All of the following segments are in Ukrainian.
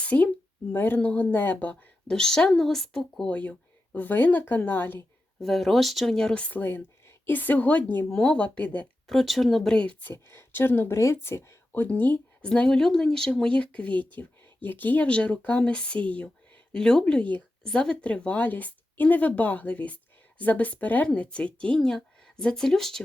Всім мирного неба, душевного спокою. Ви на каналі Вирощування рослин. І сьогодні мова піде про чорнобривці. Чорнобривці одні з найулюбленіших моїх квітів, які я вже руками сію. Люблю їх за витривалість і невибагливість, за безперервне цвітіння, за цілющі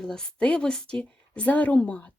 властивості, за аромат.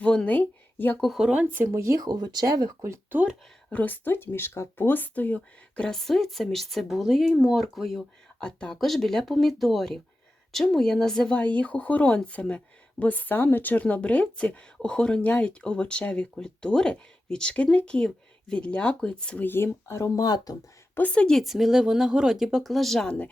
Вони, як охоронці моїх овочевих культур, ростуть між капустою, красуються між цибулею і морквою, а також біля помідорів. Чому я називаю їх охоронцями? Бо саме чорнобривці охороняють овочеві культури від шкідників, відлякують своїм ароматом. Посадіть сміливо на городі баклажани,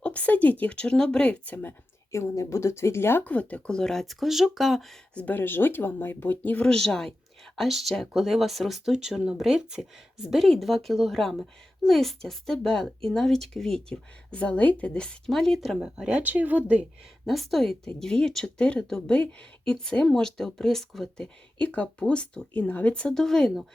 обсадіть їх чорнобривцями, і вони будуть відлякувати колорадського жука, збережуть вам майбутній врожай. А ще, коли у вас ростуть чорнобривці, зберіть 2 кілограми листя, стебел і навіть квітів, залийте 10 літрами гарячої води, настоїте 2-4 доби і цим можете оприскувати і капусту, і навіть садовину.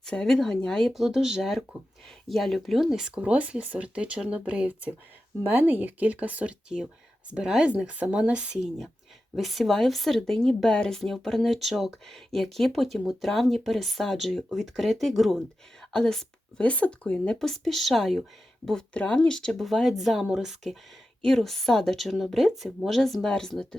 Це відганяє плодожерку. Я люблю низькорослі сорти чорнобривців. В мене їх кілька сортів. Збираю з них сама насіння. Висіваю в середині березня в парничок, які потім у травні пересаджую у відкритий ґрунт, але з висадкою не поспішаю, бо в травні ще бувають заморозки, і розсада чорнобривців може змерзнути,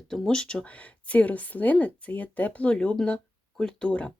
тому що ці рослини це є теплолюбна культура.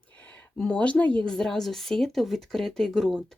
Можна їх зразу сіяти у відкритий ґрунт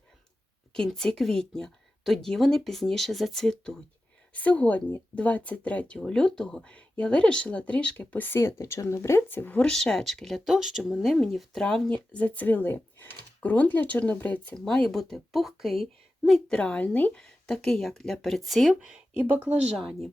в кінці квітня, тоді вони пізніше зацвітуть. Сьогодні, 23 лютого, я вирішила трішки посіяти чорнобривців в горшечки для того, щоб вони мені в травні зацвіли. Ґрунт для чорнобривців має бути пухкий, нейтральний, такий як для перців і баклажанів.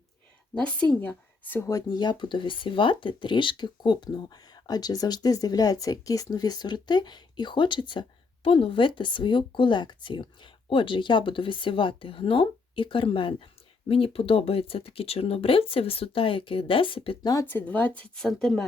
Насіння сьогодні я буду висівати трішки купного, адже завжди з'являються якісь нові сорти і хочеться поновити свою колекцію. Отже, я буду висівати гном і кармен. Мені подобаються такі чорнобривці, висота яких 10, 15, 20 см.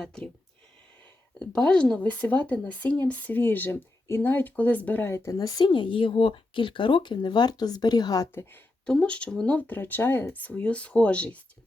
Бажано висівати насінням свіжим, і навіть коли збираєте насіння, його кілька років не варто зберігати, тому що воно втрачає свою схожість.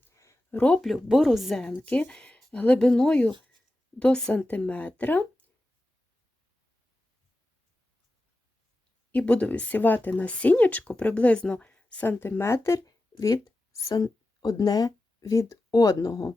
Роблю борозенки глибиною до сантиметра і буду висівати насіннячко приблизно сантиметр від одне від одного.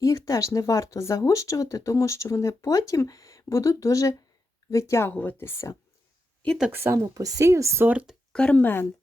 Їх теж не варто загущувати, тому що вони потім будуть дуже витягуватися. І так само посію сорт кармен.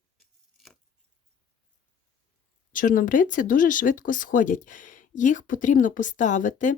Чорнобривці дуже швидко сходять. Їх потрібно поставити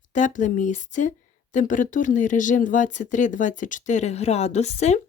в тепле місце, температурний режим 23-24 градуси.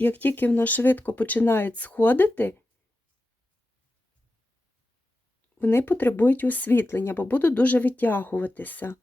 Як тільки воно швидко починають сходити, вони потребують освітлення, бо будуть дуже витягуватися.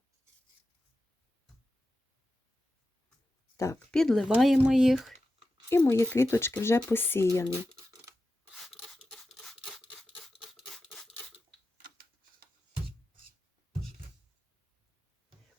Так, підливаємо їх, і мої квіточки вже посіяні.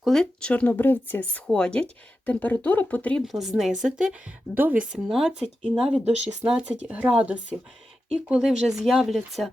Коли чорнобривці сходять, температуру потрібно знизити до 18 і навіть до 16 градусів. І коли вже з'являться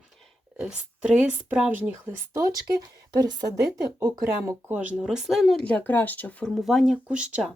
е, три справжніх листочки, пересадити окремо кожну рослину для кращого формування куща.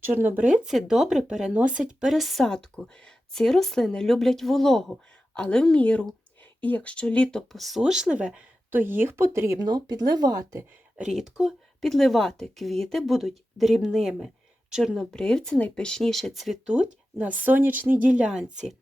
Чорнобривці добре переносять пересадку. Ці рослини люблять вологу, але в міру. І якщо літо посушливе, то їх потрібно підливати. Рідко підливати квіти будуть дрібними. Чорнобривці найпишніше цвітуть на сонячній ділянці.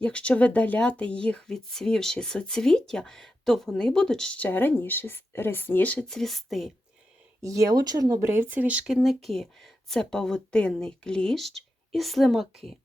Якщо видаляти їх від цвівші соцвіття, то вони будуть ще раніше, рясніше цвісти. Є у чорнобривців і шкідники це павутинний кліщ і слимаки.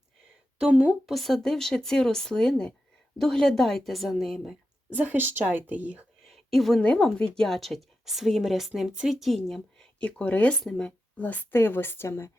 Тому, посадивши ці рослини, доглядайте за ними, захищайте їх, і вони вам віддячать своїм рясним цвітінням і корисними властивостями.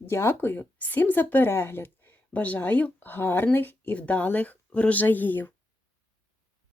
Дякую всім за перегляд. Бажаю гарних і вдалих врожаїв!